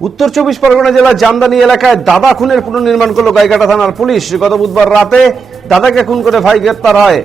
উত্তর চব্বিশ পরগনা জেলার জামদানি এলাকায় দাদা খুনের পুনর্নির্মাণ করল গাইঘাটা থানার পুলিশ। গত বুধবার রাতে দাদাকে খুন করে ভাই গ্রেপ্তার হয়।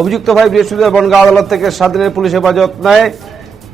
অভিযুক্ত ভাই বৃহস্পতিবার বনগাঁ আদালত থেকে সাত দিনের পুলিশ হেফাজত নেয়।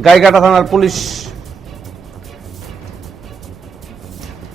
গাইঘাটা থানার পুলিশ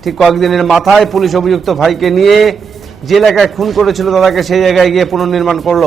ঠিক কয়েকদিনের মাথায় পুলিশ অভিযুক্ত ভাইকে নিয়ে যে এলাকায় খুন করেছিল দাদাকে সেই জায়গায় গিয়ে পুনর্নির্মাণ করল।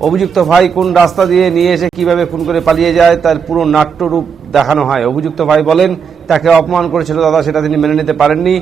অভিযুক্ত ভাই কোন রাস্তা দিয়ে নিয়ে এসে কীভাবে খুন করে পালিয়ে যায়, তার পুরো নাট্যরূপ দেখানো হয়। অভিযুক্ত ভাই বলেন, তাকে অপমান করেছিল দাদা, সেটা তিনি মেনে নিতে পারেননি।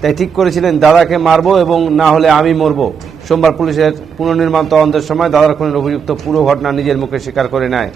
তাই ঠিক করেছিলেন, দাদাকে মারবো এবং না হলে আমি মরবো। সোমবার পুলিশের পুনর্নির্মাণ তদন্তের সময় দাদার খুনের অভিযুক্ত পুরো ঘটনা নিজের মুখে স্বীকার করে নেয়।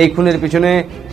এই খুনের পিছনে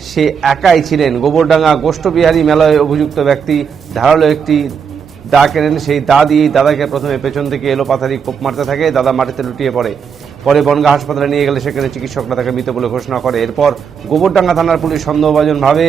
সে একাই ছিলেন। গোবরডাঙ্গা গোষ্ঠবিহারী মেলায় অভিযুক্ত ব্যক্তি ধারালো একটি দা কেনেন। সেই দা দিয়ে দাদাকে প্রথমে পেছন থেকে এলো পাথারি কোপ মারতে থাকে। দাদা মাটিতে লুটিয়ে পড়ে। পরে বনগা হাসপাতালে নিয়ে গেলে সেখানে চিকিৎসকরা তাকে মৃত বলে ঘোষণা করে। এরপর গোবরডাঙ্গা থানার পুলিশ সন্দেহভাজন ভাবে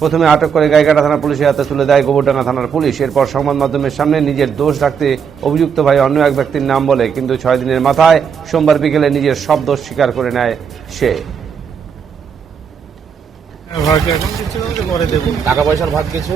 প্রথমে আটক করে গাইঘাটা থানার পুলিশের হাতে তুলে দেয় গোবরডাঙ্গা থানার পুলিশ। এরপর সংবাদ মাধ্যমের সামনে নিজের দোষ রাখতে অভিযুক্ত ভাই অন্য এক ব্যক্তির নাম বলে কিন্তু ছয় দিনের মাথায় সোমবার বিকেলে নিজের সব দোষ স্বীকার করে নেয় সে। টাকা পয়সার ভাগ কিছু?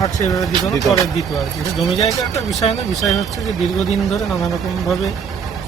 ভাগ সেভাবে দিত না পরে দিত আর কি। জমি জায়গা একটা বিষয় না বিষয় হচ্ছে যে দীর্ঘদিন ধরে নানা রকমভাবে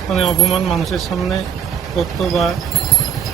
মানে অপমান মানুষের সামনে করতো বা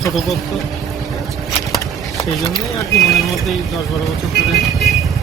ছোটো করতো সেই জন্যই আর কি মনের মধ্যেই দশ বারো বছর ধরে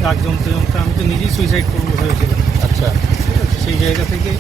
রাগ জমতে জমতে আমি তো নিজেই সুইসাইড করব ভেবেছিলাম। আচ্ছা। ঠিক আছে সেই জায়গা থেকে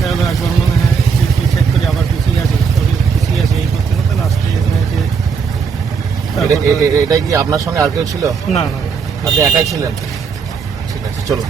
গেলো একবার মনে হয় সুইসাইড করে আবার পিছিয়ে আছে তবে পিছিয়ে আছে এই করতে করতে লাস্টে যে এটাই কি আপনার সঙ্গে আর কেউ ছিল? না না। আপনি একাই ছিলেন? ঠিক আছে চলো